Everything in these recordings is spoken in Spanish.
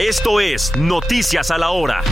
Esto es Noticias a la Hora.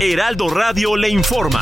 Heraldo Radio le informa.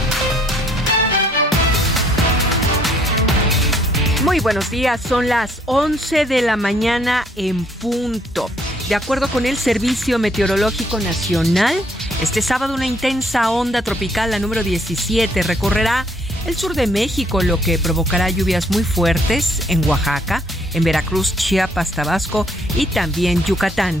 Muy buenos días, son las 11 de la mañana en punto. De acuerdo con el Servicio Meteorológico Nacional, este sábado una intensa onda tropical, la número 17, recorrerá el sur de México, lo que provocará lluvias muy fuertes en Oaxaca, en Veracruz, Chiapas, Tabasco y también Yucatán.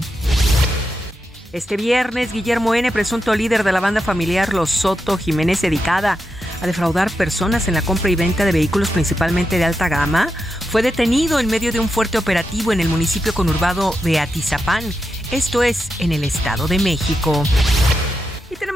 Este viernes, Guillermo N., presunto líder de la banda familiar Los Soto Jiménez, dedicada a defraudar personas en la compra y venta de vehículos principalmente de alta gama, fue detenido en medio de un fuerte operativo en el municipio conurbado de Atizapán, esto es en el Estado de México.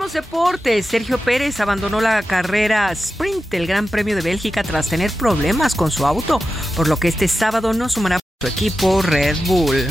Tenemos deportes. Sergio Pérez abandonó la carrera sprint del Gran Premio de Bélgica tras tener problemas con su auto, por lo que este sábado no sumará su equipo Red Bull.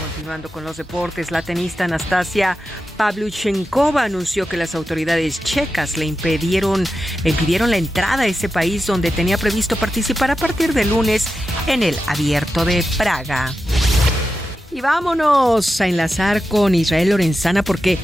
Continuando con los deportes, la tenista Anastasia Pavluchenkova anunció que las autoridades checas le impidieron, le impidieron la entrada a ese país donde tenía previsto participar a partir de lunes en el Abierto de Praga. Y vámonos a enlazar con Israel Lorenzana porque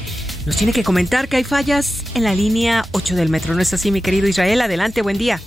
nos tiene que comentar que hay fallas en la línea 8 del metro. ¿No es así, mi querido Israel? Adelante, buen día.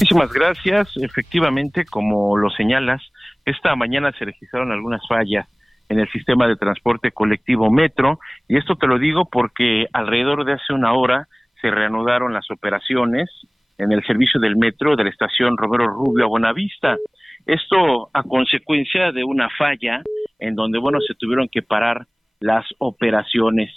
Muchísimas gracias. Efectivamente, como lo señalas, esta mañana se registraron algunas fallas en el sistema de transporte colectivo Metro y esto te lo digo porque alrededor de hace una hora se reanudaron las operaciones en el servicio del metro de la estación Romero Rubio a Buenavista. Esto a consecuencia de una falla en donde, bueno, se tuvieron que parar las operaciones.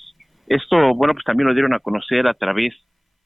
Esto, bueno, pues también lo dieron a conocer a través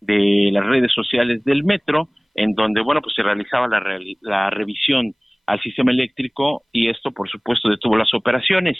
de las redes sociales del metro, en donde, bueno, pues se realizaba la, la revisión al sistema eléctrico y esto, por supuesto, detuvo las operaciones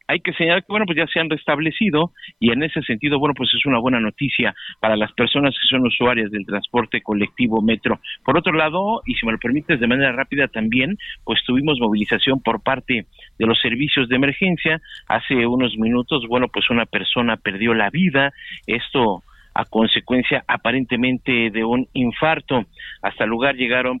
hay que señalar que, bueno, pues ya se han restablecido y en ese sentido, bueno, pues es una buena noticia para las personas que son usuarias del transporte colectivo metro. Por otro lado, y si me lo permites de manera rápida también, pues tuvimos movilización por parte de los servicios de emergencia. Hace unos minutos, bueno, pues una persona perdió la vida. Esto a consecuencia aparentemente de un infarto. Hasta el lugar llegaron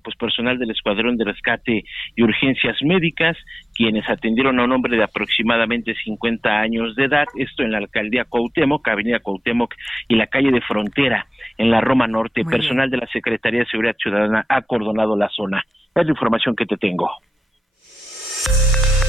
pues personal del Escuadrón de Rescate y Urgencias Médicas, quienes atendieron a un hombre de aproximadamente 50 años de edad, esto en la alcaldía Cuauhtémoc, Avenida Cuauhtémoc y la calle de Frontera en la Roma Norte. personal de la Secretaría de Seguridad Ciudadana ha acordonado la zona. Es la información que te tengo.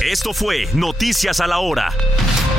Esto fue Noticias a la Hora.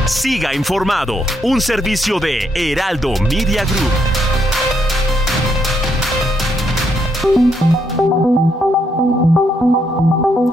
Siga informado, un servicio de Heraldo Media Group.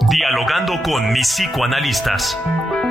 Dialogando con mis psicoanalistas.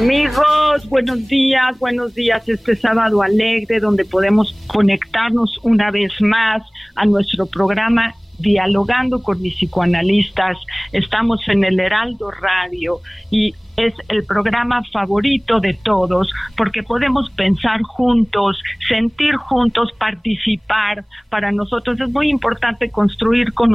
Amigos, buenos días, buenos días este sábado alegre donde podemos conectarnos una vez más a nuestro programa Dialogando con mis psicoanalistas. Estamos en el Heraldo Radio y es el programa favorito de todos porque podemos pensar juntos, sentir juntos, participar. Para nosotros es muy importante construir con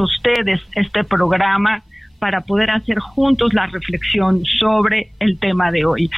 ustedes este programa para poder hacer juntos la reflexión sobre el tema de hoy.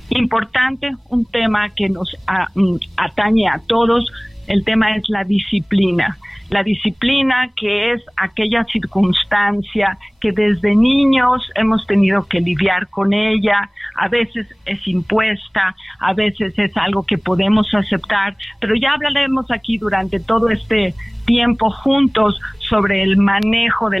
Importante, un tema que nos mm, atañe a todos, el tema es la disciplina. La disciplina que es aquella circunstancia que desde niños hemos tenido que lidiar con ella, a veces es impuesta, a veces es algo que podemos aceptar, pero ya hablaremos aquí durante todo este tiempo juntos sobre el manejo de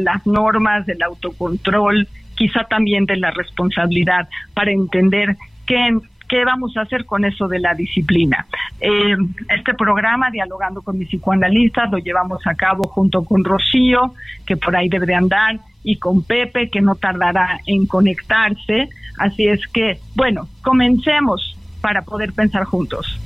las normas, del autocontrol, quizá también de la responsabilidad, para entender qué, ¿Qué vamos a hacer con eso de la disciplina? Eh, este programa, Dialogando con mis psicoanalistas, lo llevamos a cabo junto con Rocío, que por ahí debe de andar, y con Pepe, que no tardará en conectarse. Así es que, bueno, comencemos para poder pensar juntos.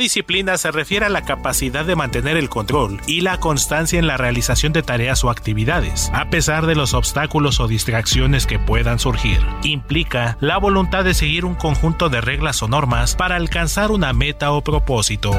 Disciplina se refiere a la capacidad de mantener el control y la constancia en la realización de tareas o actividades, a pesar de los obstáculos o distracciones que puedan surgir. Implica la voluntad de seguir un conjunto de reglas o normas para alcanzar una meta o propósito.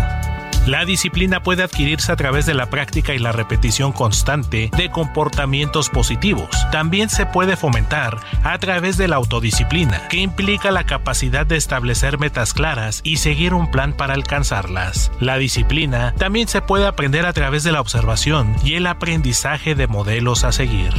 La disciplina puede adquirirse a través de la práctica y la repetición constante de comportamientos positivos. También se puede fomentar a través de la autodisciplina, que implica la capacidad de establecer metas claras y seguir un plan para alcanzarlas. La disciplina también se puede aprender a través de la observación y el aprendizaje de modelos a seguir.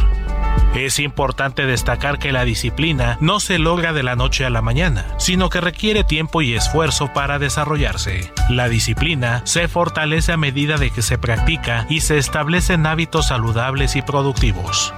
Es importante destacar que la disciplina no se logra de la noche a la mañana, sino que requiere tiempo y esfuerzo para desarrollarse. La disciplina se fortalece a medida de que se practica y se establecen hábitos saludables y productivos.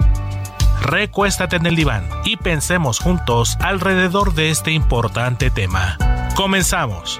Recuéstate en el diván y pensemos juntos alrededor de este importante tema. Comenzamos.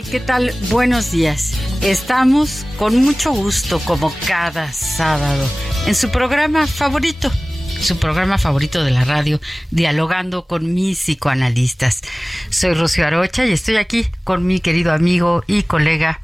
¿Qué tal? Buenos días. Estamos con mucho gusto, como cada sábado, en su programa favorito, su programa favorito de la radio, dialogando con mis psicoanalistas. Soy Rocío Arocha y estoy aquí con mi querido amigo y colega.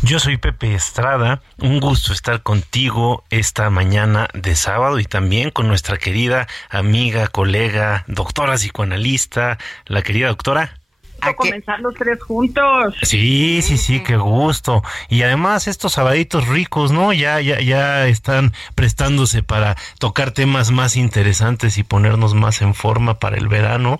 Yo soy Pepe Estrada, un gusto estar contigo esta mañana de sábado y también con nuestra querida amiga, colega, doctora psicoanalista, la querida doctora a comenzar los tres juntos. Sí, sí, sí, qué gusto. Y además estos sabaditos ricos, ¿no? Ya, ya, ya están prestándose para tocar temas más interesantes y ponernos más en forma para el verano.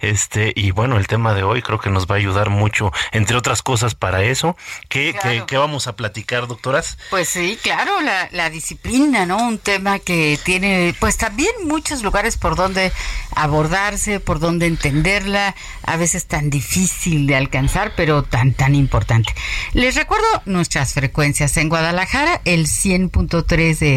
Este, y bueno, el tema de hoy creo que nos va a ayudar mucho, entre otras cosas, para eso. ¿Qué, qué, vamos a platicar, doctoras? Pues sí, claro, la, la disciplina, ¿no? Un tema que tiene, pues también muchos lugares por donde abordarse, por donde entenderla, a veces tan difícil difícil de alcanzar, pero tan, tan importante. Les recuerdo nuestras frecuencias. En Guadalajara, el 100.3 de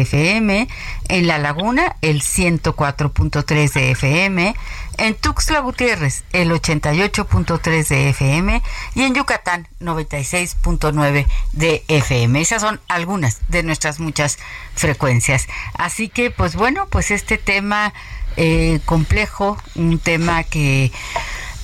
FM. En La Laguna, el 104.3 de FM. En Tuxtla Gutiérrez, el 88.3 de FM. Y en Yucatán, 96.9 de FM. Esas son algunas de nuestras muchas frecuencias. Así que, pues bueno, pues este tema eh, complejo, un tema que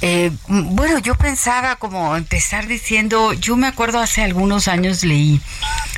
eh, bueno, yo pensaba como empezar diciendo, yo me acuerdo hace algunos años leí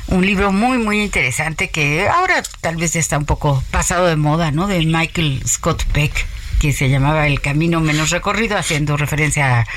un libro muy, muy interesante que ahora tal vez ya está un poco pasado de moda, ¿no? De Michael Scott Peck que se llamaba El Camino Menos Recorrido, haciendo referencia a,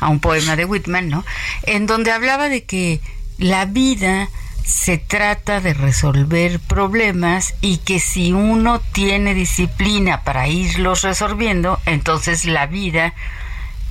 a un poema de Whitman, ¿no? En donde hablaba de que la vida se trata de resolver problemas y que si uno tiene disciplina para irlos resolviendo, entonces la vida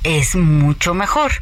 es mucho mejor.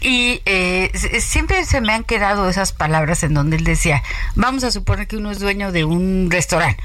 Y eh, siempre se me han quedado esas palabras en donde él decía, vamos a suponer que uno es dueño de un restaurante.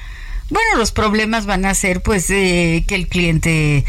Bueno, los problemas van a ser pues eh, que el cliente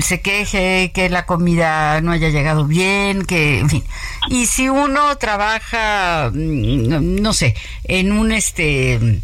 se queje, que la comida no haya llegado bien, que en fin. Y si uno trabaja, mm, no sé, en un este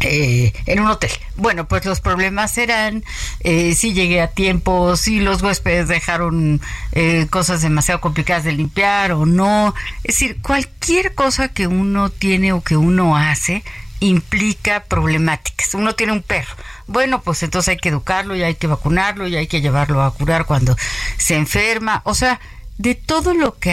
eh, en un hotel. Bueno, pues los problemas serán eh, si llegué a tiempo, si los huéspedes dejaron eh, cosas demasiado complicadas de limpiar o no. Es decir, cualquier cosa que uno tiene o que uno hace implica problemáticas. Uno tiene un perro. Bueno, pues entonces hay que educarlo y hay que vacunarlo y hay que llevarlo a curar cuando se enferma. O sea, de todo lo que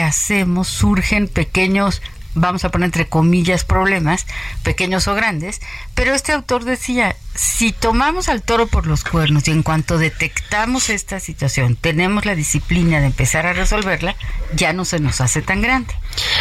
hacemos surgen pequeños vamos a poner entre comillas, problemas, pequeños o grandes, pero este autor decía, si tomamos al toro por los cuernos y en cuanto detectamos esta situación, tenemos la disciplina de empezar a resolverla, ya no se nos hace tan grande.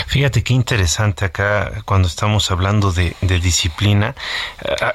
Fíjate qué interesante acá cuando estamos hablando de, disciplina.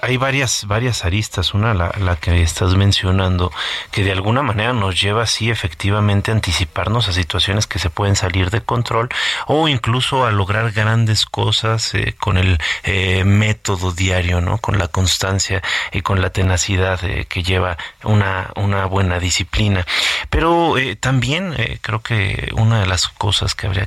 Hay varias, varias aristas. Una, la, la, que estás mencionando, que de alguna manera nos lleva así efectivamente a anticiparnos a situaciones que se pueden salir de control o incluso a lograr grandes cosas eh, con el eh, método diario, ¿no? Con la constancia y con la tenacidad eh, que lleva una, una buena disciplina. Pero también creo que una de las cosas que habría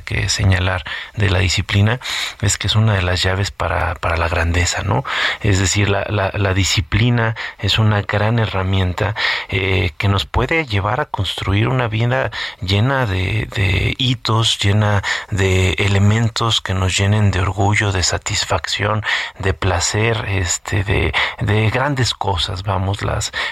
que señalar de la disciplina es que es una de las llaves para, para la grandeza, ¿no? Es decir, la, la, disciplina es una gran herramienta eh, que nos puede llevar a construir una vida llena de, de hitos, llena de elementos que nos llenen de orgullo, de satisfacción, de placer, este, de, de grandes cosas, vamos, las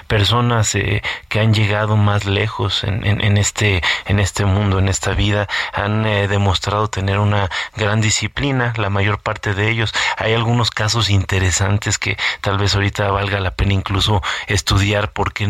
personas eh, que han llegado más lejos en, en, este, en este mundo, en esta vida, han eh, demostrado tener una gran disciplina, la mayor parte de ellos. Hay algunos casos interesantes que tal vez ahorita valga la pena incluso estudiar por qué,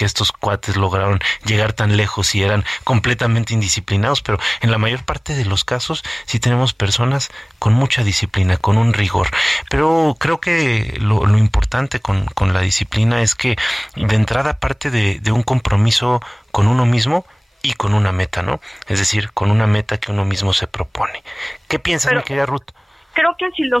estos cuates lograron llegar tan lejos y eran completamente indisciplinados, pero en la mayor parte de los casos sí tenemos personas con mucha disciplina, con un rigor. Pero creo que lo, importante con, la disciplina es que de entrada parte de, de un compromiso con uno mismo, y con una meta, ¿no? Es decir, con una meta que uno mismo se propone. ¿Qué piensa, mi querida Ruth? Creo que si lo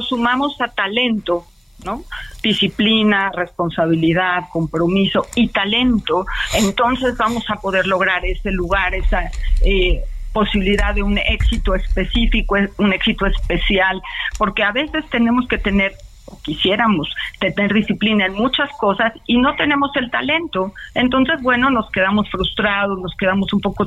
sumamos a talento, ¿no? Disciplina, responsabilidad, compromiso y talento, entonces vamos a poder lograr ese lugar, esa eh, posibilidad de un éxito específico, un éxito especial, porque a veces tenemos que tener quisiéramos tener disciplina en muchas cosas y no tenemos el talento. Entonces, bueno, nos quedamos frustrados, nos quedamos un poco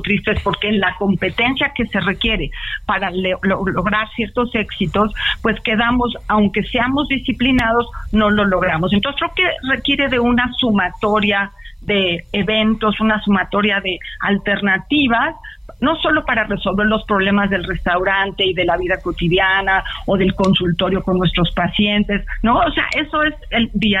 tristes porque la competencia que se requiere para lograr ciertos éxitos, pues quedamos, aunque seamos disciplinados, no lo logramos. Entonces, creo que requiere de una sumatoria de eventos, una sumatoria de alternativas no solo para resolver los problemas del restaurante y de la vida cotidiana o del consultorio con nuestros pacientes, ¿no? O sea, eso es el día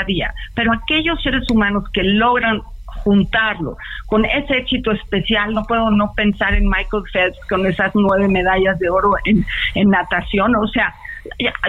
a día, pero aquellos seres humanos que logran juntarlo con ese éxito especial, no puedo no pensar en Michael Phelps con esas nueve medallas de oro en, en natación, o sea,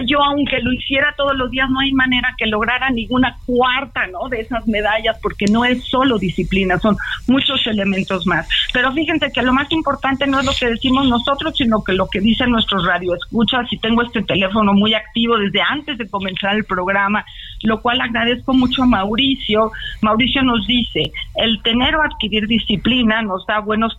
yo aunque lo hiciera todos los días no hay manera que lograra ninguna cuarta no de esas medallas porque no es solo disciplina son muchos elementos más. Pero fíjense que lo más importante no es lo que decimos nosotros sino que lo que dicen nuestros radioescuchas y tengo este teléfono muy activo desde antes de comenzar el programa lo cual agradezco mucho a Mauricio. Mauricio nos dice el tener o adquirir disciplina nos da buenos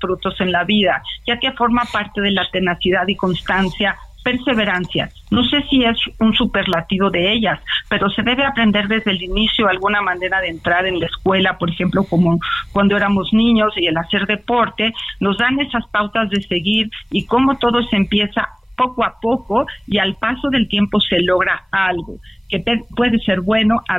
frutos en la vida ya que forma parte de la tenacidad y constancia perseverancia. No sé si es un superlativo de ellas, pero se debe aprender desde el inicio alguna manera de entrar en la escuela, por ejemplo, como cuando éramos niños y el hacer deporte, nos dan esas pautas de seguir y cómo todo se empieza poco a poco y al paso del tiempo se logra algo que puede ser bueno, a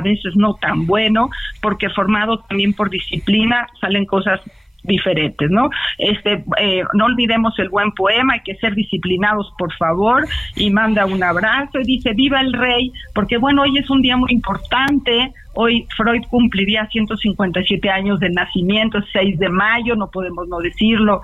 veces no tan bueno, porque formado también por disciplina salen cosas diferentes, ¿no? Este, eh, no olvidemos el buen poema, hay que ser disciplinados, por favor, y manda un abrazo y dice, viva el rey, porque bueno, hoy es un día muy importante, hoy Freud cumpliría 157 años de nacimiento, 6 de mayo, no podemos no decirlo,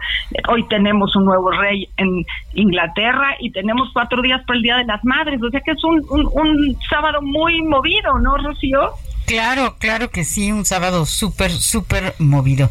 hoy tenemos un nuevo rey en Inglaterra y tenemos cuatro días para el Día de las Madres, o sea que es un, un, un sábado muy movido, ¿no, Rocío? Claro, claro que sí, un sábado súper, súper movido.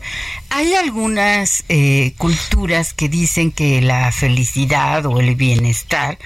Hay algunas eh, culturas que dicen que la felicidad o el bienestar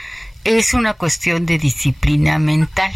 es una cuestión de disciplina mental.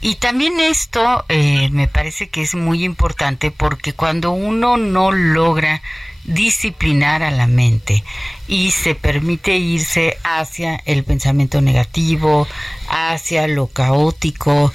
Y también esto eh, me parece que es muy importante porque cuando uno no logra disciplinar a la mente y se permite irse hacia el pensamiento negativo, hacia lo caótico,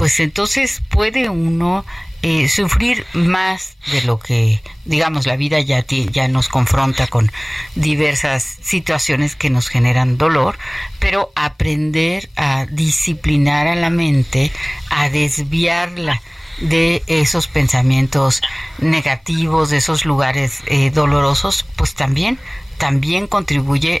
pues entonces puede uno eh, sufrir más de lo que, digamos, la vida ya, ya nos confronta con diversas situaciones que nos generan dolor, pero aprender a disciplinar a la mente, a desviarla de esos pensamientos negativos, de esos lugares eh, dolorosos, pues también, también contribuye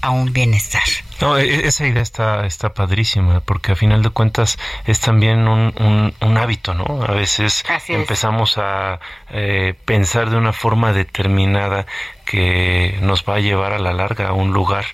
a un bienestar. No, e, e, esa idea está, está padrísima, porque a final de cuentas es también un, un, hábito, ¿no? A veces empezamos a eh, pensar de una forma determinada que nos va a llevar a la larga a un lugar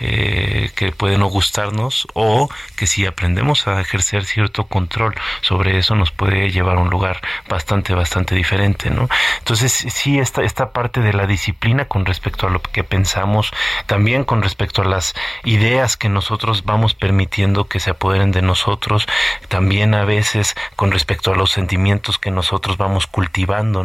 eh, que puede no gustarnos o que si aprendemos a ejercer cierto control sobre eso nos puede llevar a un lugar bastante, bastante diferente, ¿no? Entonces sí, esta, esta parte de la disciplina con respecto a lo que pensamos, también con respecto a las ideas que nosotros vamos permitiendo que se apoderen de nosotros, también a veces con respecto a los sentimientos que nosotros vamos cultivando,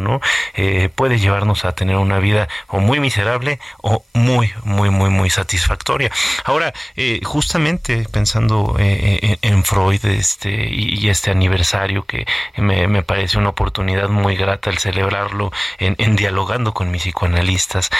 ¿no? Eh, puede llevarnos a tener una vida o muy miserable o muy, muy, muy, muy satisfactoria. Ahora, eh, justamente pensando eh, en Freud este, y, este aniversario que me, me, parece una oportunidad muy grata el celebrarlo en, en dialogando con mis psicoanalistas,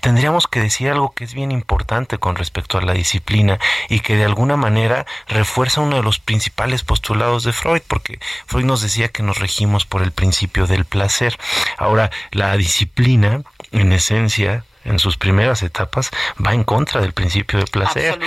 tendríamos que decir algo que es bien importante con respecto respecto a la disciplina y que de alguna manera refuerza uno de los principales postulados de Freud, porque Freud nos decía que nos regimos por el principio del placer. Ahora, la disciplina, en esencia, en sus primeras etapas va en contra del principio de placer.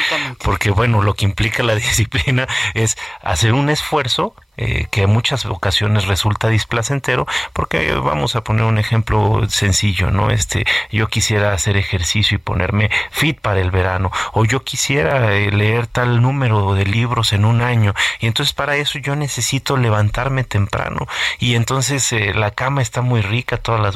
Porque bueno, lo que implica la disciplina es hacer un esfuerzo eh, que en muchas ocasiones resulta displacentero, porque vamos a poner un ejemplo sencillo, ¿no? Este, yo quisiera hacer ejercicio y ponerme fit para el verano, o yo quisiera eh, leer tal número de libros en un año, y entonces para eso yo necesito levantarme temprano, y entonces eh, la cama está muy rica todas las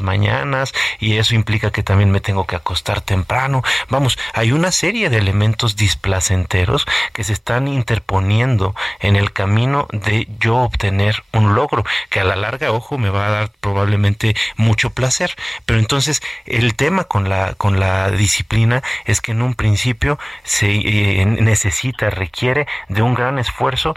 mañanas, y eso implica que también me tengo que acostar temprano. Vamos, hay una serie de elementos displacenteros que se están interponiendo en el camino de yo obtener un logro que a la larga, ojo, me va a dar probablemente mucho placer. Pero entonces el tema con la, con la disciplina es que en un principio se eh, necesita, requiere de un gran esfuerzo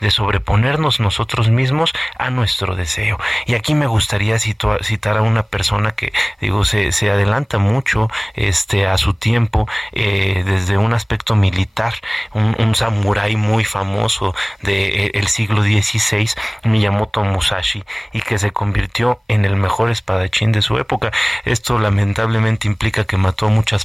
de sobreponernos nosotros mismos a nuestro deseo. Y aquí me gustaría citar a una persona que, digo, se, se adelanta mucho este, a su tiempo eh, desde un aspecto militar, un, samurái muy famoso del de, eh, siglo XVI Miyamoto Musashi y que se convirtió en el mejor espadachín de su época. Esto lamentablemente implica que mató a muchas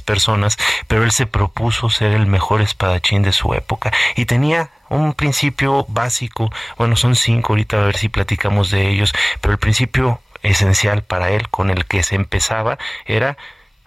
personas, pero él se propuso ser el mejor espadachín de su época y tenía un principio básico, bueno, son cinco, ahorita a ver si platicamos de ellos, pero el principio esencial para él con el que se empezaba era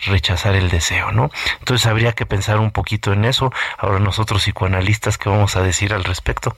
rechazar el deseo, ¿no? Entonces habría que pensar un poquito en eso. Ahora nosotros psicoanalistas, ¿qué vamos a decir al respecto?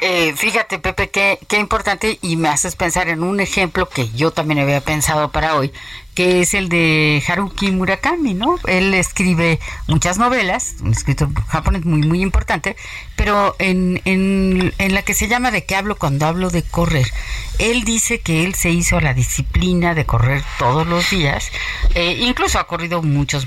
Eh, fíjate, Pepe, qué, qué importante y me haces pensar en un ejemplo que yo también había pensado para hoy, que es el de Haruki Murakami, ¿no? Él escribe muchas novelas, un escritor japonés muy, muy importante, pero en, en, en, la que se llama De qué hablo cuando hablo de correr, él dice que él se hizo la disciplina de correr todos los días, eh, incluso ha corrido muchos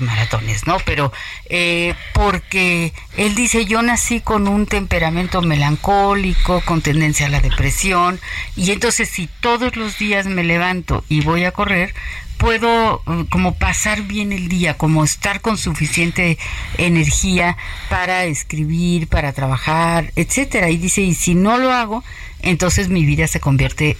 maratones, ¿no? Pero eh, porque él dice, yo nací con un temperamento melancólico, con tendencia a la depresión, y entonces si todos los días me levanto y voy a correr, puedo eh, como pasar bien el día, como estar con suficiente energía para escribir, para trabajar etcétera. Y dice, y si no lo hago, entonces mi vida se convierte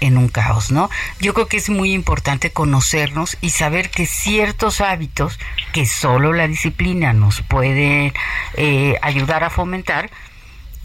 en un caos, ¿no? Yo creo que es muy importante conocernos y saber que ciertos hábitos que solo la disciplina nos puede eh, ayudar a fomentar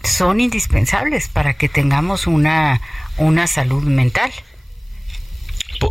son indispensables para que tengamos una, una salud mental.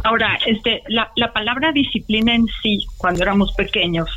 Ahora, este, la, la palabra disciplina en sí, cuando éramos pequeños,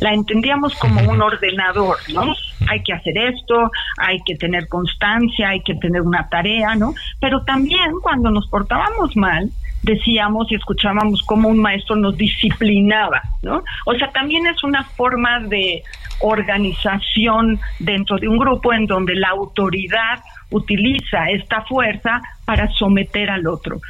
la entendíamos como un ordenador, ¿no? Hay que hacer esto, hay que tener constancia, hay que tener una tarea, ¿no? Pero también cuando nos portábamos mal, decíamos y escuchábamos cómo un maestro nos disciplinaba, ¿no? O sea, también es una forma de organización dentro de un grupo en donde la autoridad utiliza esta fuerza para someter al otro.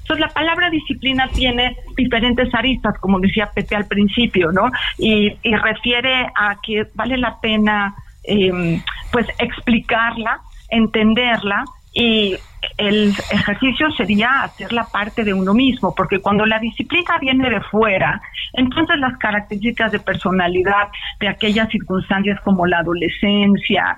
Entonces la palabra disciplina tiene diferentes aristas, como decía Pepe al principio, ¿no? Y, refiere a que vale la pena em, pues explicarla, entenderla y el ejercicio sería hacer la parte de uno mismo, porque cuando la disciplina viene de fuera, entonces las características de personalidad de aquellas circunstancias como la adolescencia,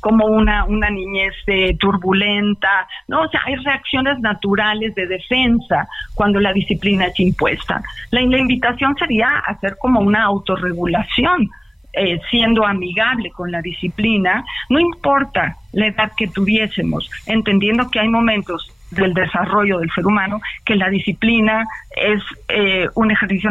como una, una niñez eh, turbulenta, ¿no? O sea, hay reacciones naturales de defensa cuando la disciplina es impuesta. La, la invitación sería hacer como una autorregulación eh, siendo amigable con la disciplina, no importa la edad que tuviésemos, entendiendo que hay momentos del desarrollo del ser humano, que la disciplina es eh, un ejercicio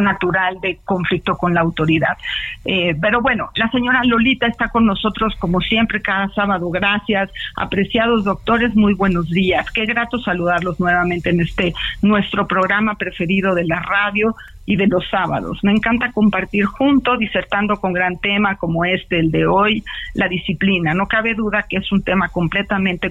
natural de conflicto con la autoridad. Eh, pero bueno, la señora Lolita está con nosotros como siempre cada sábado. Gracias, apreciados doctores, muy buenos días. Qué grato saludarlos nuevamente en este nuestro programa preferido de la radio y de los sábados. Me encanta compartir juntos, disertando con gran tema como este, el de hoy, la disciplina. No cabe duda que es un tema completamente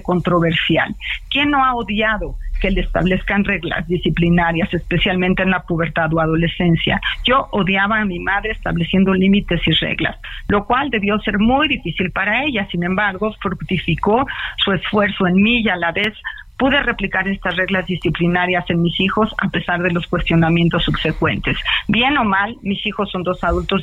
controversial. ¿Quién no ha odiado que le establezcan reglas disciplinarias, especialmente en la pubertad o adolescencia. Yo odiaba a mi madre estableciendo límites y reglas, lo cual debió ser muy difícil para ella. Sin embargo, fructificó su esfuerzo en mí y a la vez pude replicar estas reglas disciplinarias en mis hijos a pesar de los cuestionamientos subsecuentes. Bien o mal, mis hijos son dos adultos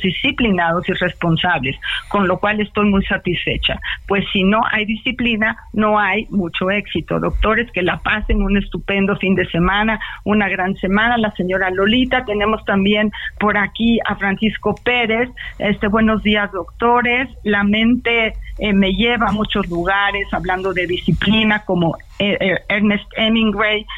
disciplinados y responsables, con lo cual estoy muy satisfecha, pues si no hay disciplina, no hay mucho éxito. Doctores, que la pasen un estupendo fin de semana, una gran semana. La señora Lolita, tenemos también por aquí a Francisco Pérez. Este, buenos días, doctores. La mente eh, me lleva a muchos lugares hablando de disciplina, como Ernest Hemingway,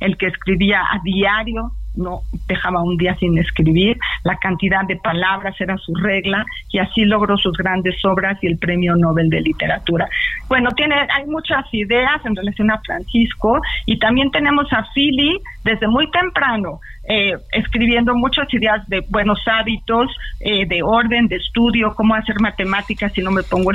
el que escribía a diario, no dejaba un día sin escribir, la cantidad de palabras era su regla y así logró sus grandes obras y el Premio Nobel de Literatura. Bueno, tiene hay muchas ideas en relación a Francisco y también tenemos a Philly desde muy temprano eh, escribiendo muchas ideas de buenos hábitos, eh, de orden, de estudio, cómo hacer matemáticas si no me pongo a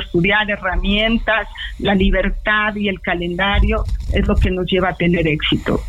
estudiar, herramientas, la libertad y el calendario es lo que nos lleva a tener éxito.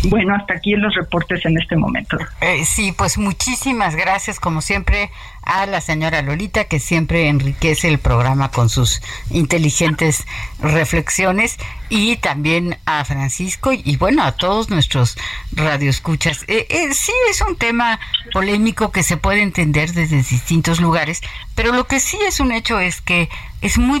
Bueno, hasta aquí los reportes en este momento. Eh, sí, pues muchísimas gracias, como siempre, a la señora Lolita, que siempre enriquece el programa con sus inteligentes reflexiones, y también a Francisco y, bueno, a todos nuestros radioescuchas. Eh, eh, sí, es un tema polémico que se puede entender desde distintos lugares, pero lo que sí es un hecho es que es muy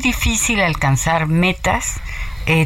difícil alcanzar metas,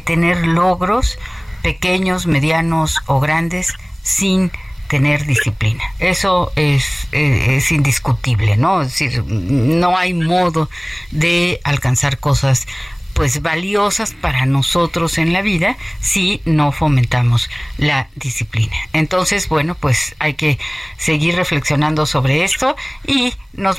tener logros, pequeños, medianos o grandes sin tener disciplina. Eso es, eh, es indiscutible, ¿no? Es decir, no hay modo de alcanzar cosas pues valiosas para nosotros en la vida si no fomentamos la disciplina. Entonces, bueno, pues hay que seguir reflexionando sobre esto y nos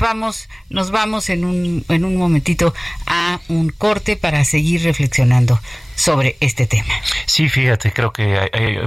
vamos nos vamos en un en un momentito a un corte para seguir reflexionando sobre este tema. Sí, fíjate, creo que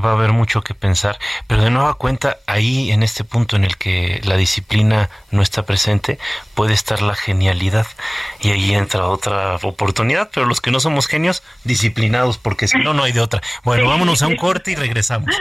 va a haber mucho que pensar, pero de nueva cuenta, ahí en este punto en el que la disciplina no está presente, puede estar la genialidad y ahí entra otra oportunidad, pero los que no somos genios, disciplinados, porque si no, no hay de otra. Bueno, vámonos a un corte y regresamos.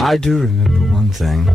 I do remember one thing.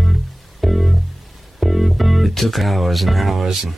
It took hours and hours and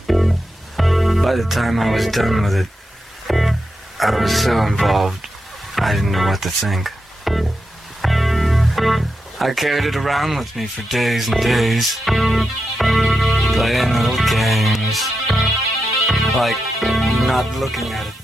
By the time I was done with it, I was so involved, I didn't know what to think. I carried it around with me for days and days, playing little games like not looking at it.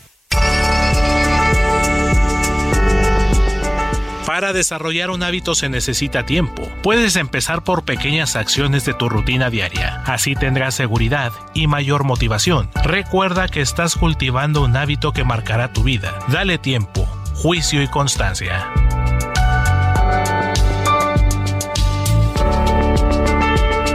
Para desarrollar un hábito se necesita tiempo. Puedes empezar por pequeñas acciones de tu rutina diaria. Así tendrás seguridad y mayor motivación. Recuerda que estás cultivando un hábito que marcará tu vida. Dale tiempo, juicio y constancia.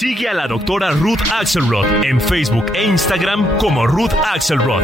Sigue a la doctora Ruth Axelrod en Facebook e Instagram como Ruth Axelrod.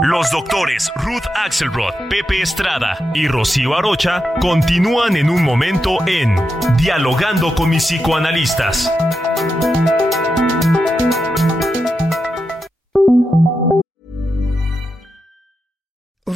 Los doctores Ruth Axelrod, Pepe Estrada y Rocío Arocha continúan en un momento en Dialogando con mis psicoanalistas.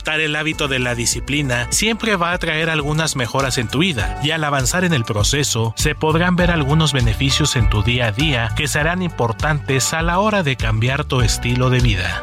Adaptar el hábito de la disciplina siempre va a traer algunas mejoras en tu vida y al avanzar en el proceso se podrán ver algunos beneficios en tu día a día que serán importantes a la hora de cambiar tu estilo de vida.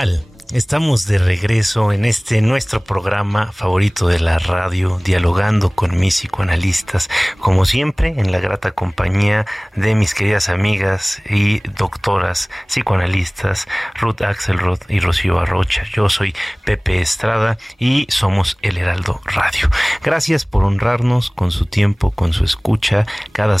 ¿Qué tal? Estamos de regreso en este nuestro programa favorito de la radio, dialogando con mis psicoanalistas, como siempre en la grata compañía de mis queridas amigas y doctoras psicoanalistas Ruth Axelrod y Rocío Arrocha. Yo soy Pepe Estrada y somos El Heraldo Radio. Gracias por honrarnos con su tiempo, con su escucha cada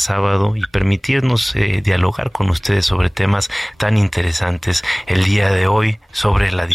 sábado y permitirnos eh, dialogar con ustedes sobre temas tan interesantes el día de hoy sobre la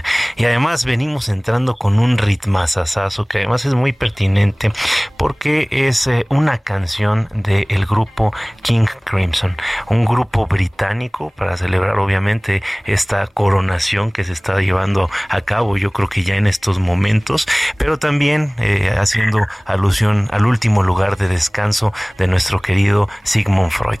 Y además venimos entrando con un ritmazazazo que además es muy pertinente porque es eh, una canción del grupo King Crimson, un grupo británico para celebrar obviamente esta coronación que se está llevando a cabo, yo creo que ya en estos momentos, pero también eh, haciendo alusión al último lugar de descanso de nuestro querido Sigmund Freud.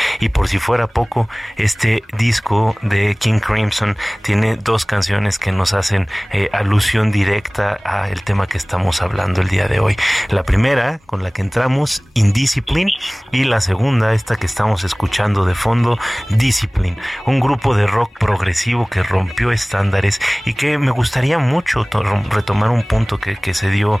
Y por si fuera poco, este disco de King Crimson tiene dos canciones que nos hacen eh, alusión directa al tema que estamos hablando el día de hoy. La primera, con la que entramos, Indiscipline, y la segunda, esta que estamos escuchando de fondo, Discipline, un grupo de rock progresivo que rompió estándares y que me gustaría mucho retomar un punto que, que se dio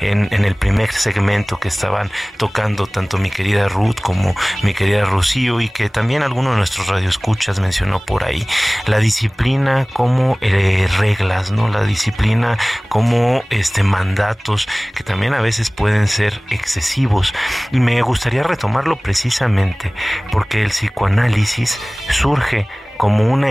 en, en, el primer segmento que estaban tocando tanto mi querida Ruth como mi querida Rocío y que también alguno de nuestros radioescuchas mencionó por ahí. La disciplina como eh, reglas, ¿no? La disciplina como este mandatos que también a veces pueden ser excesivos. Y me gustaría retomarlo precisamente porque el psicoanálisis surge como una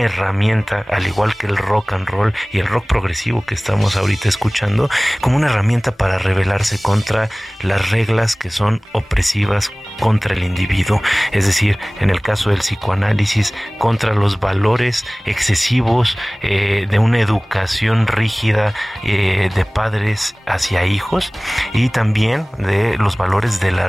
herramienta, al igual que el rock and roll y el rock progresivo que estamos ahorita escuchando, como una herramienta para rebelarse contra las reglas que son opresivas contra el individuo, es decir, en el caso del psicoanálisis, contra los valores excesivos eh, de una educación rígida eh, de padres hacia hijos y también de los valores de la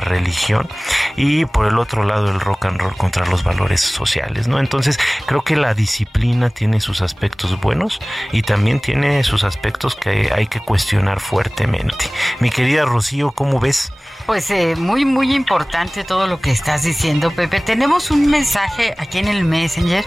religión y por el otro lado el rock and roll contra los valores sociales, ¿no? Entonces creo que la disciplina tiene sus aspectos buenos y también tiene sus aspectos que hay que cuestionar fuertemente. Mi querida Rocío, ¿cómo ves? Pues eh, muy, muy importante todo lo que estás diciendo, Pepe. Tenemos un mensaje aquí en el Messenger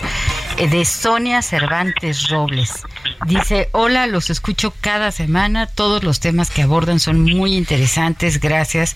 eh, de Sonia Cervantes Robles. Dice, hola, los escucho cada semana, todos los temas que abordan son muy interesantes, gracias.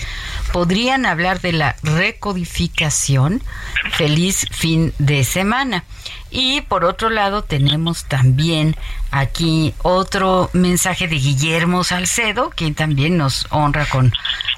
¿Podrían hablar de la recodificación? Feliz fin de semana. Y por otro lado tenemos también aquí otro mensaje de Guillermo Salcedo, quien también nos honra con,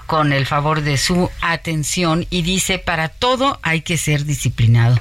con el favor de su atención y dice, para todo hay que ser disciplinado,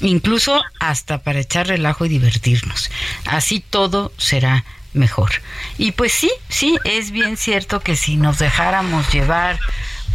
incluso hasta para echar relajo y divertirnos. Así todo será mejor. Y pues sí, sí, es bien cierto que si nos dejáramos llevar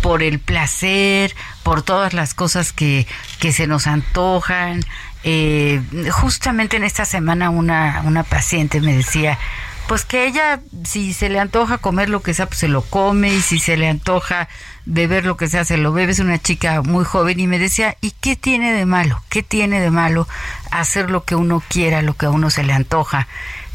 por el placer, por todas las cosas que, que se nos antojan, eh, justamente en esta semana una, una paciente me decía, pues que ella, si se le antoja comer lo que sea, pues se lo come, y si se le antoja beber lo que sea, se lo bebe. Es una chica muy joven y me decía, ¿y qué tiene de malo? ¿Qué tiene de malo hacer lo que uno quiera, lo que a uno se le antoja?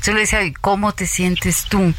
Yo le decía, ¿cómo te sientes tú?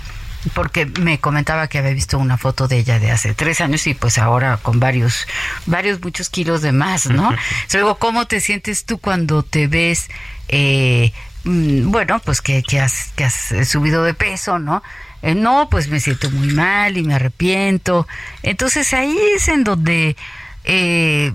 porque me comentaba que había visto una foto de ella de hace tres años y pues ahora con varios, varios, muchos kilos de más, ¿no? Luego, ¿cómo te sientes tú cuando te ves, eh, bueno, pues que, que, has, que has subido de peso, ¿no? Eh, no, pues me siento muy mal y me arrepiento. Entonces ahí es en donde eh,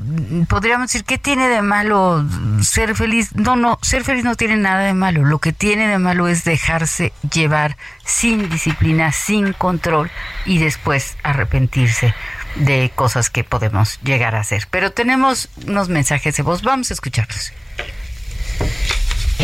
podríamos decir, ¿qué tiene de malo ser feliz? No, no, ser feliz no tiene nada de malo. Lo que tiene de malo es dejarse llevar sin disciplina, sin control y después arrepentirse de cosas que podemos llegar a hacer. Pero tenemos unos mensajes de voz, vamos a escucharlos.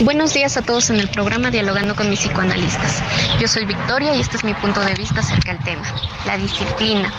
Buenos días a todos en el programa Dialogando con mis psicoanalistas. Yo soy Victoria y este es mi punto de vista acerca del tema, la disciplina.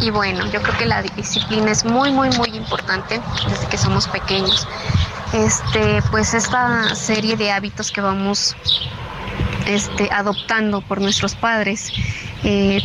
Y bueno, yo creo que la disciplina es muy, muy, muy importante desde que somos pequeños. Este, pues esta serie de hábitos que vamos este, adoptando por nuestros padres, eh,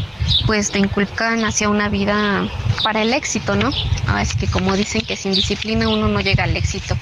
pues te inculcan hacia una vida para el éxito, ¿no? Así que como dicen que sin disciplina uno no llega al éxito,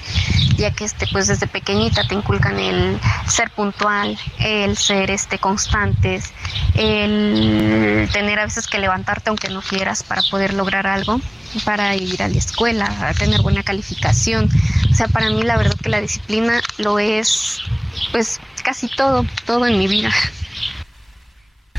ya que este, pues desde pequeñita te inculcan el ser puntual, el ser este constantes, el tener a veces que levantarte aunque no quieras para poder lograr algo para ir a la escuela, a tener buena calificación. O sea, para mí la verdad que la disciplina lo es, pues casi todo, todo en mi vida.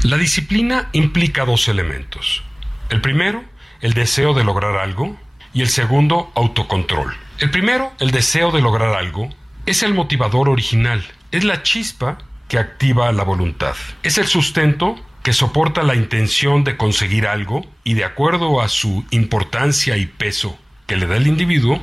La disciplina implica dos elementos. El primero, el deseo de lograr algo, y el segundo, autocontrol. El primero, el deseo de lograr algo, es el motivador original, es la chispa que activa la voluntad, es el sustento que soporta la intención de conseguir algo y de acuerdo a su importancia y peso que le da el individuo,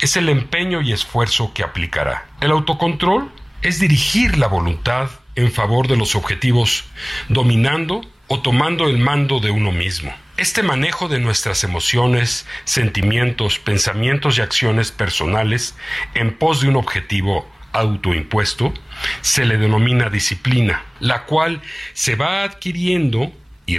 es el empeño y esfuerzo que aplicará. El autocontrol es dirigir la voluntad en favor de los objetivos, dominando o tomando el mando de uno mismo. Este manejo de nuestras emociones, sentimientos, pensamientos y acciones personales en pos de un objetivo autoimpuesto se le denomina disciplina, la cual se va adquiriendo y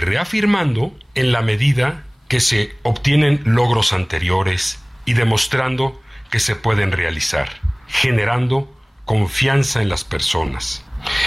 reafirmando en la medida que se obtienen logros anteriores y demostrando que se pueden realizar, generando confianza en las personas.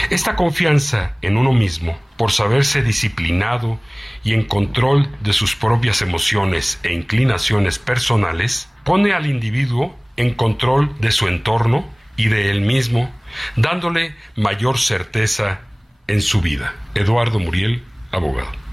Esta confianza en uno mismo, por saberse disciplinado y en control de sus propias emociones e inclinaciones personales, pone al individuo en control de su entorno y de él mismo, dándole mayor certeza en su vida. Eduardo Muriel, abogado.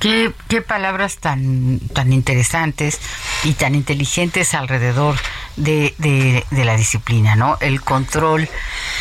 Qué, palabras tan, tan interesantes y tan inteligentes alrededor de, de, la disciplina, ¿no? El control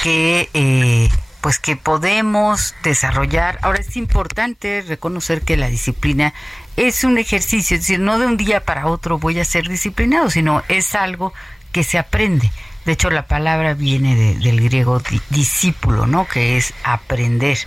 que, eh, pues que podemos desarrollar. Ahora es importante reconocer que la disciplina es un ejercicio, es decir, no de un día para otro voy a ser disciplinado, sino es algo que se aprende De hecho, la palabra viene del griego discípulo, ¿no? Que es aprender.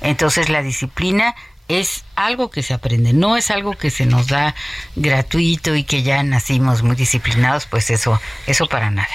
Entonces, la disciplina es algo que se aprende, no es algo que se nos da gratuito y que ya nacimos muy disciplinados, pues eso, eso para nada.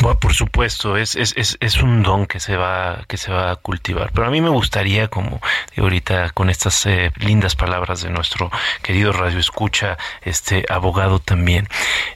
Bueno, por supuesto, es, es, es, es, un don que se va que se va a cultivar. Pero a mí me gustaría, como ahorita con estas eh, lindas palabras de nuestro querido radio escucha, este abogado también,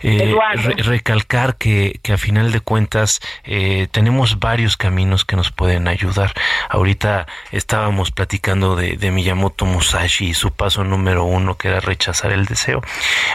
eh, recalcar que, que a final de cuentas eh, tenemos varios caminos que nos pueden ayudar. Ahorita estábamos platicando de, de Miyamoto Musashi y su paso número uno que era rechazar el deseo.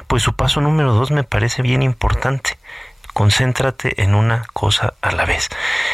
Pues su paso número dos me parece bien importante concéntrate en una cosa a la vez.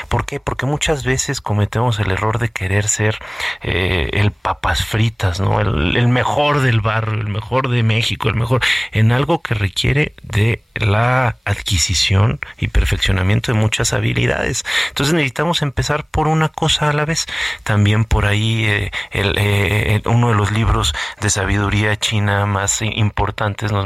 ¿Por qué? Porque muchas veces cometemos el error de querer ser eh, el papas fritas, ¿no? El, mejor del barrio, el mejor de México, el mejor en algo que requiere de la adquisición y perfeccionamiento de muchas habilidades. Entonces necesitamos empezar por una cosa a la vez. También por ahí eh, eh, uno de los libros de sabiduría china más importantes nos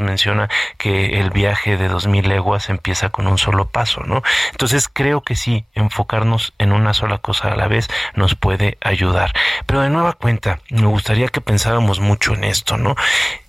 menciona que el viaje de dos mil leguas empieza con un solo paso, ¿no? Entonces creo que sí, enfocarnos en una sola cosa a la vez nos puede ayudar. Pero de nueva cuenta, me gustaría que pensáramos mucho en esto, ¿no?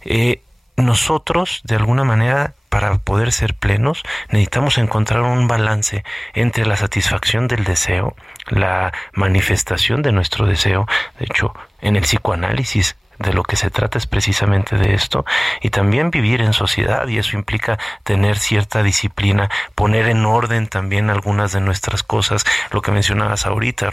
Eh, nosotros, de alguna manera, para poder ser plenos, necesitamos encontrar un balance entre la satisfacción del deseo, la manifestación de nuestro deseo. De hecho, en el psicoanálisis de lo que se trata es precisamente de esto. Y también vivir en sociedad y eso implica tener cierta disciplina, poner en orden también algunas de nuestras cosas, lo que mencionabas ahorita,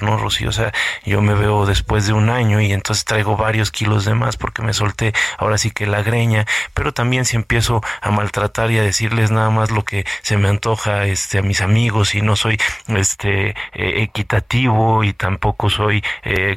¿no, Rocío? O sea, yo me veo después de un año y entonces traigo varios kilos de más porque me solté ahora sí que la greña, pero también si empiezo a maltratar y a decirles nada más lo que se me antoja este a mis amigos y no soy este eh, equitativo y tampoco soy eh,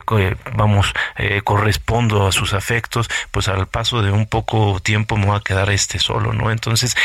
vamos eh, correspondo a sus afectos, pues al paso de un poco tiempo me voy a quedar este solo, ¿no? Entonces,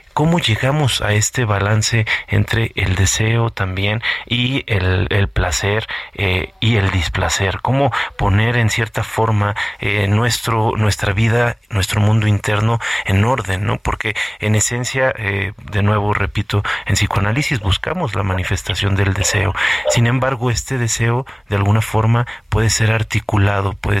¿Cómo llegamos a este balance entre el deseo también y el, el placer eh, y el displacer? ¿Cómo poner en cierta forma eh, nuestro, nuestra vida, nuestro mundo interno en orden? ¿no? Porque en esencia, eh, de nuevo repito, en psicoanálisis buscamos la manifestación del deseo. Sin embargo, este deseo de alguna forma puede ser articulado, puede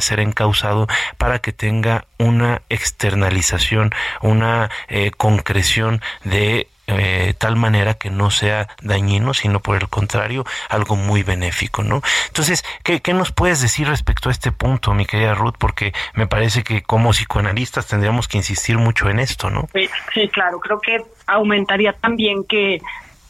ser encausado para que tenga una externalización, una eh, concreción de eh, tal manera que no sea dañino, sino por el contrario, algo muy benéfico, ¿no? Entonces, ¿qué, ¿qué, nos puedes decir respecto a este punto, mi querida Ruth? Porque me parece que como psicoanalistas tendríamos que insistir mucho en esto, ¿no? Sí claro, creo que aumentaría también que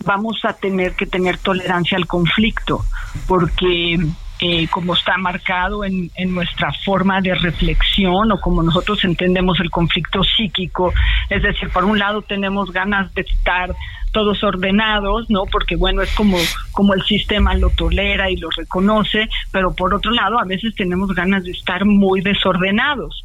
vamos a tener que tener tolerancia al conflicto, porque eh, como está marcado en, en, nuestra forma de reflexión o como nosotros entendemos el conflicto psíquico. Es decir, por un lado tenemos ganas de estar todos ordenados, ¿no? Porque bueno, es como, como el sistema lo tolera y lo reconoce, pero por otro lado, a veces tenemos ganas de estar muy desordenados.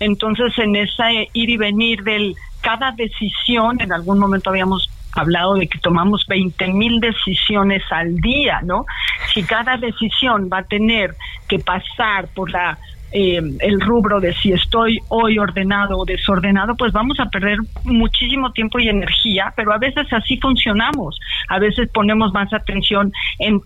Entonces, en esa ir y venir del cada decisión, en algún momento habíamos hablado de que tomamos 20 mil decisiones al día, ¿no? Si cada decisión va a tener que pasar por la eh, el rubro de si estoy hoy ordenado o desordenado, pues vamos a perder muchísimo tiempo y energía, pero a veces así funcionamos. A veces ponemos más atención en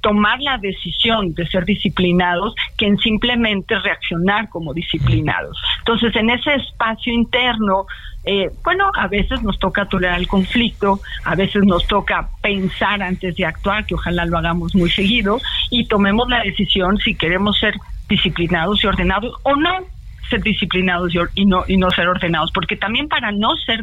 tomar la decisión de ser disciplinados que en simplemente reaccionar como disciplinados. Entonces, en ese espacio interno, eh, bueno, a veces nos toca tolerar el conflicto, a veces nos toca pensar antes de actuar, que ojalá lo hagamos muy seguido, y tomemos la decisión si queremos ser disciplinados y ordenados o no ser disciplinados y, no y no ser ordenados porque también para no ser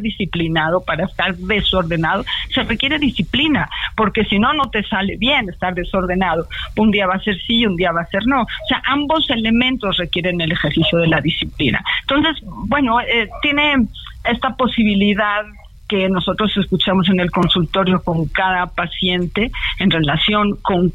disciplinado para estar desordenado se requiere disciplina porque si no no te sale bien estar desordenado. Un día va a ser sí y un día va a ser no. O sea ambos elementos requieren el ejercicio de la disciplina. Entonces bueno eh, tiene esta posibilidad que nosotros escuchamos en el consultorio con cada paciente en relación con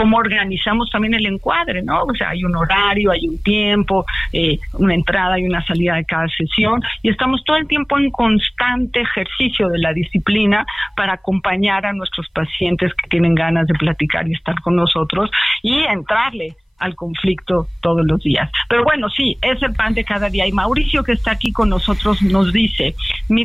cómo organizamos también el encuadre, ¿no? O sea, hay un horario, hay un tiempo, eh, una entrada y una salida de cada sesión y estamos todo el tiempo en constante ejercicio de la disciplina para acompañar a nuestros pacientes que tienen ganas de platicar y estar con nosotros y entrarle al conflicto todos los días. Pero bueno, sí, es el pan de cada día. Y Mauricio, que está aquí con nosotros, nos dice, mi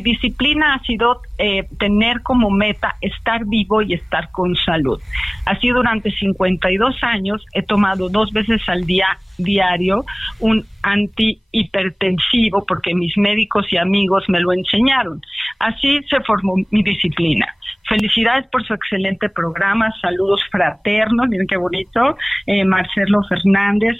disciplina ha sido eh, tener como meta estar vivo y estar con salud. Así durante 52 años he tomado dos veces al día diario un antihipertensivo porque mis médicos y amigos me lo enseñaron. Así se formó mi disciplina. Felicidades por su excelente programa, saludos fraternos, miren qué bonito, eh, Marcelo Fernández,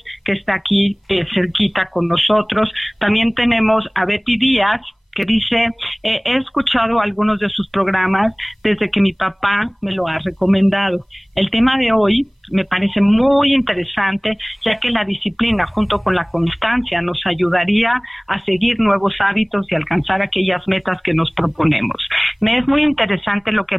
que está aquí eh, cerquita con nosotros. También tenemos a Betty Díaz, que dice, he escuchado algunos de sus programas desde que mi papá me lo ha recomendado. El tema de hoy me parece muy interesante, ya que la disciplina junto con la constancia nos ayudaría a seguir nuevos hábitos y alcanzar aquellas metas que nos proponemos. Me es muy interesante lo que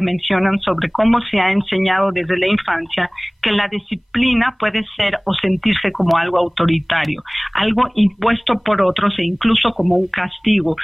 mencionan sobre cómo se ha enseñado desde la infancia que la disciplina puede ser o sentirse como algo autoritario, algo impuesto por otros e incluso como un castigo,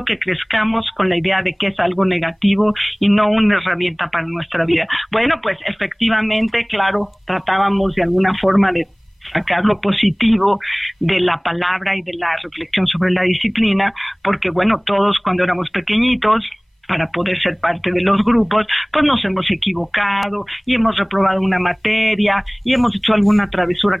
que crezcamos con la idea de que es algo negativo y no una herramienta para nuestra vida. Bueno, pues efectivamente, claro, tratábamos de alguna forma de sacar lo positivo de la palabra y de la reflexión sobre la disciplina, porque bueno, todos cuando éramos pequeñitos para poder ser parte de los grupos, pues nos hemos equivocado y hemos reprobado una materia y hemos hecho alguna travesura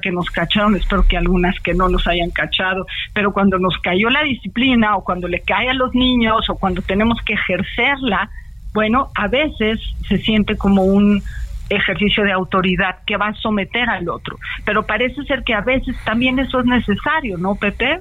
que nos cacharon, espero que algunas que no nos hayan cachado, pero cuando nos cayó la disciplina o cuando le cae a los niños o cuando tenemos que ejercerla, bueno, a veces se siente como un ejercicio de autoridad que va a someter al otro. Pero parece ser que a veces también eso es necesario, ¿no, Pepe?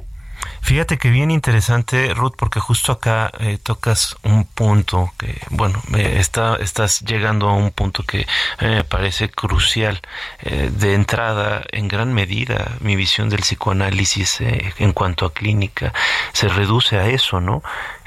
Fíjate que bien interesante, Ruth, porque justo acá eh, tocas un punto que, bueno, está, estás llegando a un punto que me parece crucial. Eh, de entrada, en gran medida, mi visión del psicoanálisis eh, en cuanto a clínica se reduce a eso, ¿no?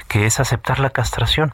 Que es aceptar la castración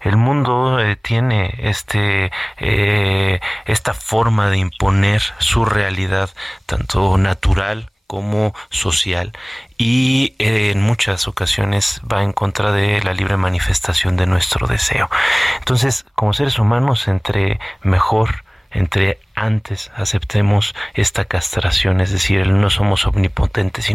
el mundo eh, tiene este eh, esta forma de imponer su realidad tanto natural como social y eh, en muchas ocasiones va en contra de la libre manifestación de nuestro deseo. Entonces, como seres humanos, entre mejor entre antes aceptemos esta castración, es decir, no somos omnipotentes y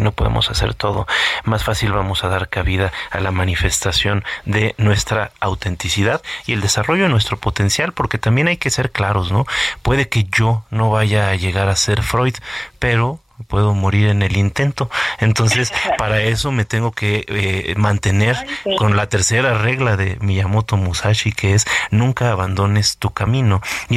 no podemos hacer todo, más fácil vamos a dar cabida a la manifestación de nuestra autenticidad y el desarrollo de nuestro potencial, porque también hay que ser claros, ¿no? Puede que yo no vaya a llegar a ser Freud, pero puedo morir en el intento. Entonces, para eso me tengo que eh, mantener con la tercera regla de Miyamoto Musashi, que es nunca abandones tu camino. Y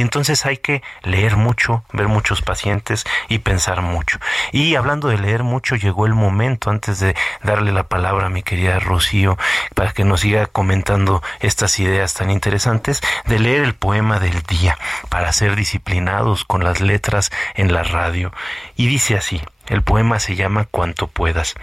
entonces hay que leer mucho, ver muchos pacientes y pensar mucho. Y hablando de leer mucho, llegó el momento, antes de darle la palabra a mi querida Rocío, para que nos siga comentando estas ideas tan interesantes, de leer el poema del día, para ser disciplinados con las letras en la radio. Y dice así, el poema se llama Cuanto puedas.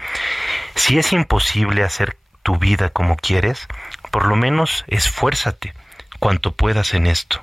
Si es imposible hacer tu vida como quieres, por lo menos esfuérzate cuanto puedas en esto.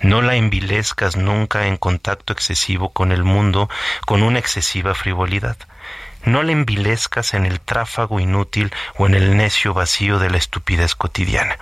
No la envilezcas nunca en contacto excesivo con el mundo con una excesiva frivolidad. No la envilezcas en el tráfago inútil o en el necio vacío de la estupidez cotidiana.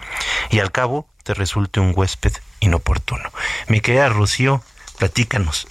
Y al cabo te resulte un huésped inoportuno. Mi querida Rocío, platícanos.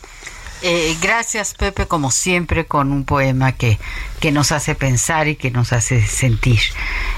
Eh, gracias, Pepe, como siempre, con un poema que, que nos hace pensar y que nos hace sentir.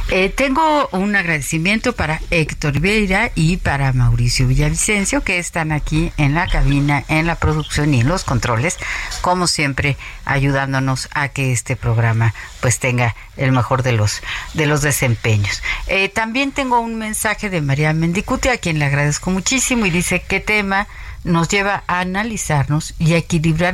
Eh, tengo un agradecimiento para Héctor Vieira y para Mauricio Villavicencio, que están aquí en la cabina, en la producción y en los controles, como siempre, ayudándonos a que este programa pues tenga el mejor de los, de los desempeños. Eh, también tengo un mensaje de María Mendicuti, a quien le agradezco muchísimo, y dice, ¿qué tema? Nos lleva a analizarnos y a equilibrar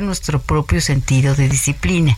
nuestro propio sentido de disciplina,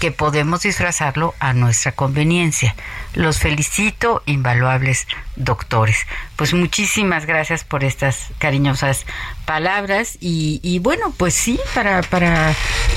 que podemos disfrazarlo a nuestra conveniencia. Los felicito, invaluables doctores. Pues muchísimas gracias por estas cariñosas palabras y, bueno, pues sí, para, para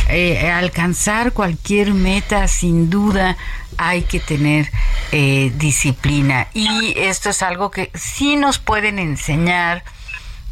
eh, alcanzar cualquier meta, sin duda, hay que tener eh, disciplina. Y esto es algo que sí nos pueden enseñar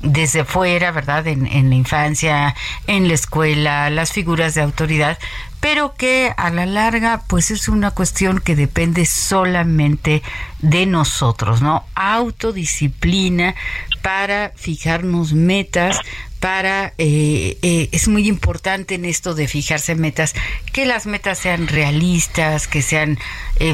desde fuera, ¿verdad? En, en, la infancia, en la escuela, las figuras de autoridad, pero que a la larga pues es una cuestión que depende solamente de nosotros, ¿no? Autodisciplina para fijarnos metas, para, eh, eh, es muy importante en esto de fijarse metas, que las metas sean realistas, que sean eh,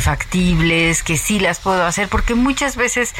factibles, que sí las puedo hacer, porque muchas veces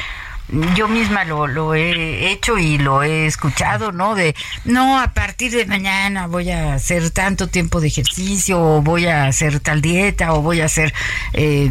yo misma lo, lo he hecho y lo he escuchado, ¿no? De, no, a partir de mañana voy a hacer tanto tiempo de ejercicio, o voy a hacer tal dieta, o voy a hacer eh,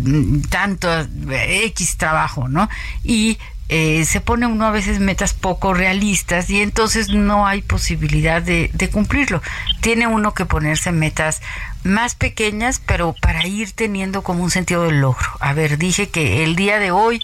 tanto X trabajo, ¿no? Y eh, se pone uno a veces metas poco realistas y entonces no hay posibilidad de, de cumplirlo. Tiene uno que ponerse metas más pequeñas, pero para ir teniendo como un sentido del logro. A ver, dije que el día de hoy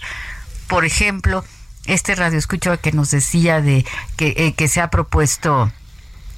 por ejemplo, este radio escucho que nos decía de que, eh, que se ha propuesto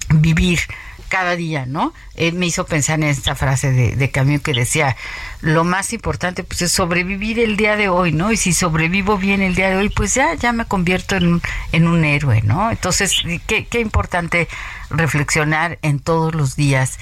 vivir cada día, ¿no? Él me hizo pensar en esta frase de, de que decía, lo más importante pues es sobrevivir el día de hoy, ¿no? Y si sobrevivo bien el día de hoy, pues ya, ya me convierto en, en un héroe, ¿no? Entonces, qué, qué importante reflexionar en todos los días,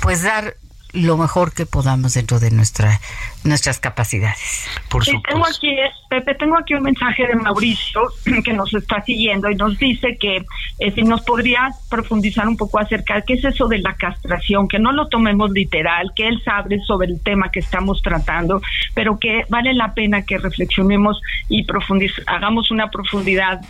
pues dar lo mejor que podamos dentro de nuestra nuestras capacidades. Por supuesto. tengo aquí, Pepe, tengo aquí un mensaje de Mauricio que nos está siguiendo y nos dice que eh, si nos podría profundizar un poco acerca de qué es eso de la castración, que no lo tomemos literal, que él sabe sobre el tema que estamos tratando, pero que vale la pena que reflexionemos y profundiz hagamos una profundidad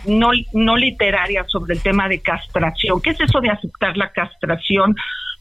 no, no literaria sobre el tema de castración. ¿Qué es eso de aceptar la castración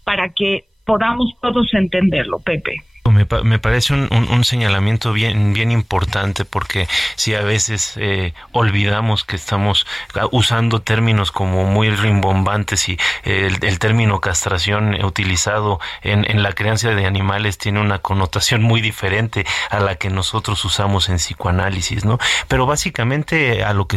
para que podamos todos entenderlo, Pepe. Me, me parece un, un, señalamiento bien, bien importante porque si a veces eh, olvidamos que estamos usando términos como muy rimbombantes y el, el término castración utilizado en, en, la crianza de animales tiene una connotación muy diferente a la que nosotros usamos en psicoanálisis, ¿no? Pero básicamente a lo que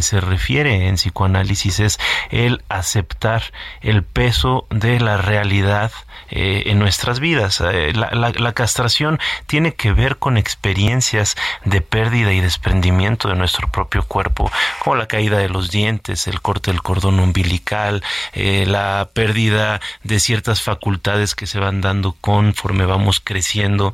se refiere en psicoanálisis es el aceptar el peso de la realidad eh, en nuestras vidas. Eh, la, la castración tiene que ver con experiencias de pérdida y desprendimiento de nuestro propio cuerpo, como la caída de los dientes, el corte del cordón umbilical, eh, la pérdida de ciertas facultades que se van dando conforme vamos creciendo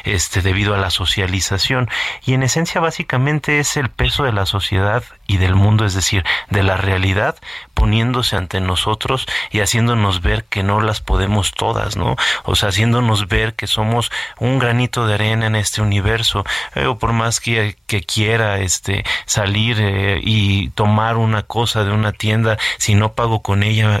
este debido a la socialización y en esencia básicamente es el peso de la sociedad y del mundo, es decir, de la realidad poniéndose ante nosotros y haciéndonos ver que no las podemos todas, ¿no? O sea, haciéndonos ver que somos un gran de arena en este universo, eh, o por más que, que, quiera este salir eh, y tomar una cosa de una tienda, si no pago con ella,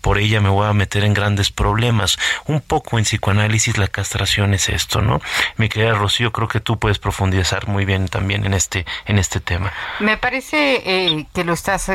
por ella me voy a meter en grandes problemas. Un poco en psicoanálisis la castración es esto, ¿no? Mi querida Rocío, creo que tú puedes profundizar muy bien también en este, en este tema. Me parece eh, que lo estás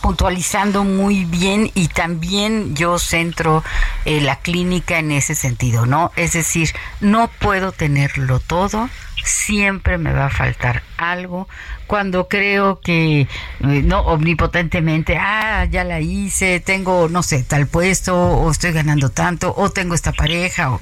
puntualizando muy bien y también yo centro la clínica en ese sentido, ¿no? Es decir, no puedo tenerlo todo, siempre me va a faltar algo. Cuando creo que, eh, no, omnipotentemente, ah, ya la hice, tengo, no sé, tal puesto, o estoy ganando tanto, o tengo esta pareja, o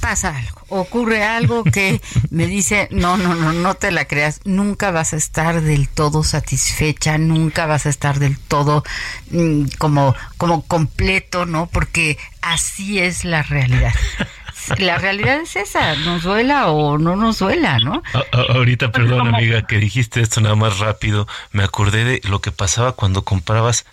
pasa algo, ocurre algo que me dice, no, no, no, no te la creas, nunca vas a estar del todo satisfecha, nunca vas a estar del todo mm, como, como completo, ¿no? Porque así es la realidad la realidad es esa, nos duela o no nos duela, ¿no? ahorita, perdón amiga, que dijiste esto nada más rápido, me acordé de lo que pasaba cuando comprabas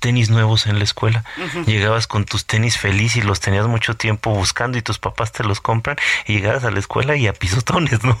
tenis nuevos en la escuela. Llegabas con tus tenis feliz y los tenías mucho tiempo buscando y tus papás te los compran y llegabas a la escuela y a pisotones, ¿no?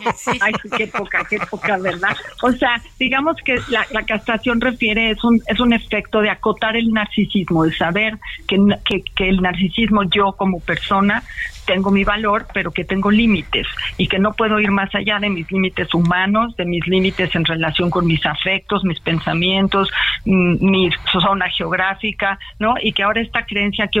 Sí. Ay, qué poca, qué poca, ¿verdad? O sea, digamos que la, la, castración refiere, es un, es un efecto de acotar el narcisismo, de saber que, que, que el narcisismo yo como persona tengo mi valor, pero que tengo límites y que no puedo ir más allá de mis límites humanos, de mis límites en relación con mis afectos, mis pensamientos, mi zona geográfica, ¿no? Y que ahora esta creencia que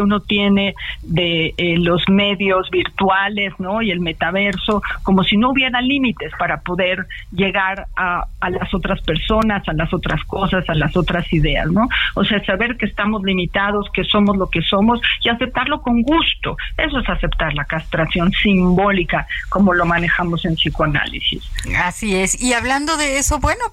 uno tiene de eh, los medios virtuales, ¿no? Y el metaverso, como si no hubiera límites para poder llegar a, las otras personas, a las otras cosas, a las otras ideas, ¿no? O sea, saber que estamos limitados, que somos lo que somos y aceptarlo con gusto. Eso es aceptar la castración simbólica como lo manejamos en psicoanálisis. Así es. Y hablando de eso, bueno,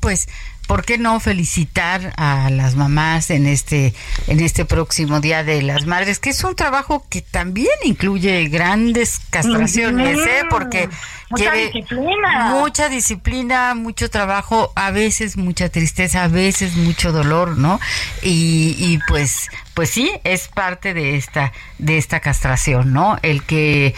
pues ¿por qué no felicitar a las mamás en este, en este próximo Día de las Madres? Que es un trabajo que también incluye grandes castraciones, ¿eh? Porque mucha disciplina. Mucha disciplina, mucho trabajo, a veces mucha tristeza, a veces mucho dolor, ¿no? Y, y pues pues sí, es parte de esta, de esta castración, ¿no? El que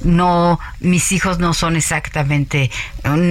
no, mis hijos no son exactamente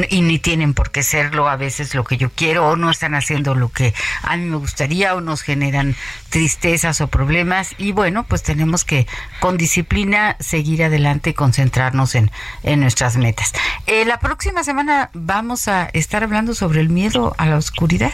y ni tienen por qué serlo a veces lo que yo quiero o no están haciendo lo que a mí me gustaría o nos generan tristezas o problemas y bueno, pues tenemos que con disciplina seguir adelante y concentrarnos en, en nuestras metas. Eh, la próxima semana vamos a estar hablando sobre el miedo a la oscuridad.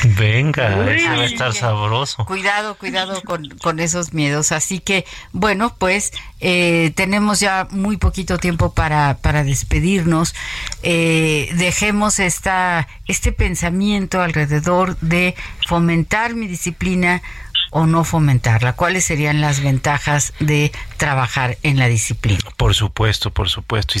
Venga, eso va a estar sabroso. Cuidado, cuidado con, con esos miedos. Así que, bueno, pues eh, tenemos ya muy poquito tiempo para, para despedirnos. Eh, dejemos esta, este pensamiento alrededor de fomentar mi disciplina o no fomentarla? ¿Cuáles serían las ventajas de trabajar en la disciplina? Por supuesto, por supuesto. Y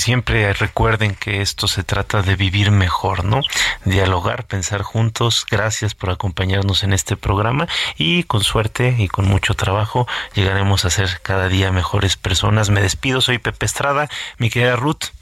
siempre recuerden que esto se trata de vivir mejor, ¿no? Dialogar, pensar juntos. Gracias por acompañarnos en este programa y con suerte y con mucho trabajo llegaremos a ser cada día mejores personas. Me despido, soy Pepe Estrada, mi querida Ruth.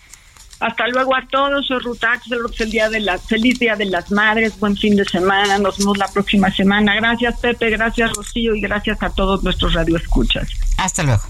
Hasta luego a todos, soy Rutax, el día de la feliz día de las madres, buen fin de semana, nos vemos la próxima semana. Gracias Pepe, gracias Rocío y gracias a todos nuestros radioescuchas. Hasta luego.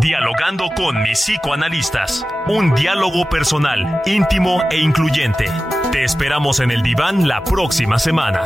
Dialogando con mis psicoanalistas. Un diálogo personal, íntimo e incluyente. Te esperamos en el diván la próxima semana.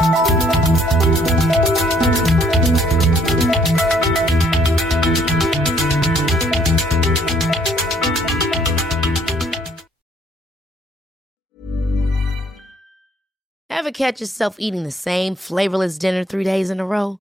Ever catch yourself eating the same flavorless dinner three days in a row?